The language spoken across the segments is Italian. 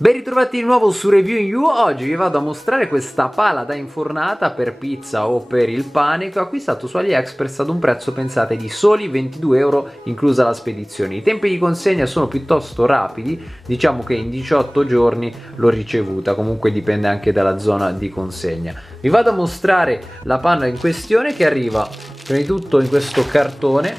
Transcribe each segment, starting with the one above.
Ben ritrovati di nuovo su Review in You, oggi vi vado a mostrare questa pala da infornata per pizza o per il pane che ho acquistato su AliExpress ad un prezzo pensate di soli 22 euro inclusa la spedizione. I tempi di consegna sono piuttosto rapidi, diciamo che in 18 giorni l'ho ricevuta, comunque dipende anche dalla zona di consegna. Vi vado a mostrare la panna in questione che arriva prima di tutto in questo cartone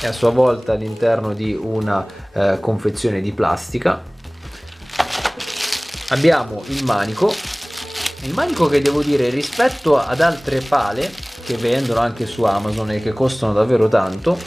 e a sua volta all'interno di una eh, confezione di plastica abbiamo il manico. Il manico che devo dire rispetto ad altre pale che vendono anche su Amazon e che costano davvero tanto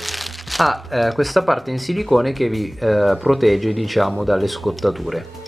ha eh, questa parte in silicone che vi eh, protegge diciamo dalle scottature.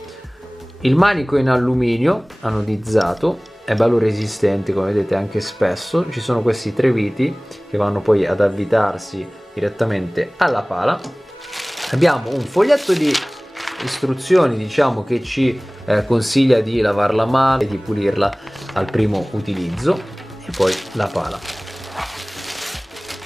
Il manico in alluminio anodizzato è bello resistente come vedete anche spesso. Ci sono questi tre viti che vanno poi ad avvitarsi direttamente alla pala. Abbiamo un foglietto di istruzioni diciamo che ci eh, consiglia di lavarla mano e di pulirla al primo utilizzo e poi la pala.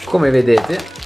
Come vedete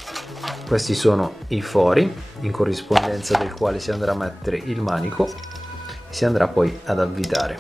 questi sono i fori in corrispondenza del quale si andrà a mettere il manico e si andrà poi ad avvitare.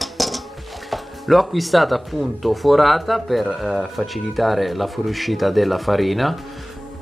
L'ho acquistata appunto forata per eh, facilitare la fuoriuscita della farina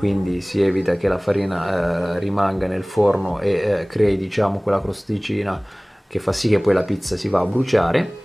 quindi si evita che la farina eh, rimanga nel forno e eh, crei diciamo quella crosticina che fa sì che poi la pizza si va a bruciare.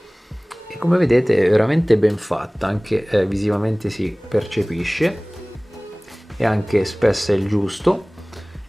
E come vedete è veramente ben fatta anche eh, visivamente si percepisce è anche spessa il giusto.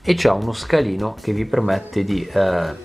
E c'ha uno scalino che vi permette di eh,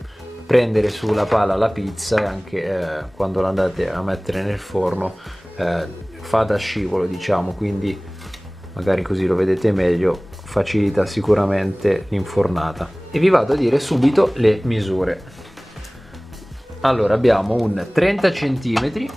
prendere sulla pala la pizza e anche eh, quando l'andate a mettere nel forno eh, fa da scivolo diciamo quindi magari così lo vedete meglio facilita sicuramente l'infornata. E vi vado a dire subito le misure. Allora abbiamo un 30 cm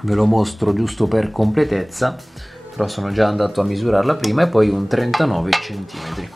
ve lo mostro giusto per completezza però sono già andato a misurarla prima e poi un 39 cm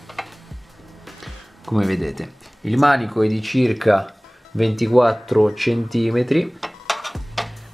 come vedete il manico è di circa 24 cm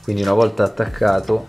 quindi una volta attaccato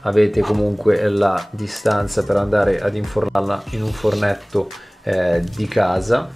avete comunque la distanza per andare ad infornarla in un fornetto eh, di casa.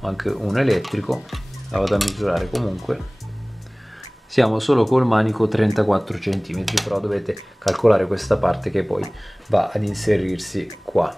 O anche un elettrico la vado a misurare comunque. Siamo solo col manico 34 cm però dovete calcolare questa parte che poi va ad inserirsi qua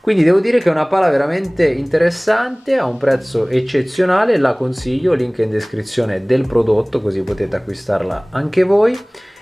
quindi devo dire che è una pala veramente interessante a un prezzo eccezionale la consiglio link in descrizione del prodotto così potete acquistarla anche voi.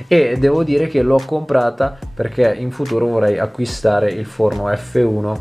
E devo dire che l'ho comprata perché in futuro vorrei acquistare il forno F1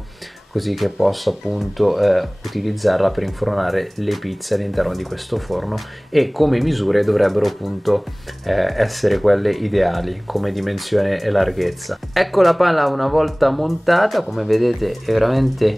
così che posso appunto eh, utilizzarla per infornare le pizze all'interno di questo forno e come misure dovrebbero appunto eh, essere quelle ideali come dimensione e larghezza. Ecco la palla una volta montata come vedete è veramente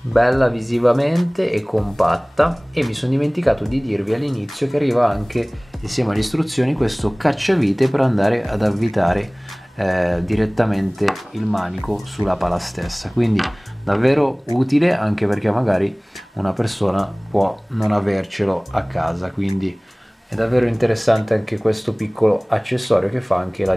bella visivamente e compatta e mi sono dimenticato di dirvi all'inizio che arriva anche insieme alle istruzioni questo cacciavite per andare ad avvitare eh, direttamente il manico sulla pala stessa. Quindi davvero utile anche perché magari una persona può non avercelo a casa. Quindi è davvero interessante anche questo piccolo accessorio che fa anche la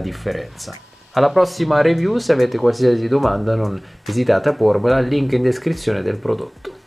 differenza. Alla prossima review se avete qualsiasi domanda non esitate a pormela link in descrizione del prodotto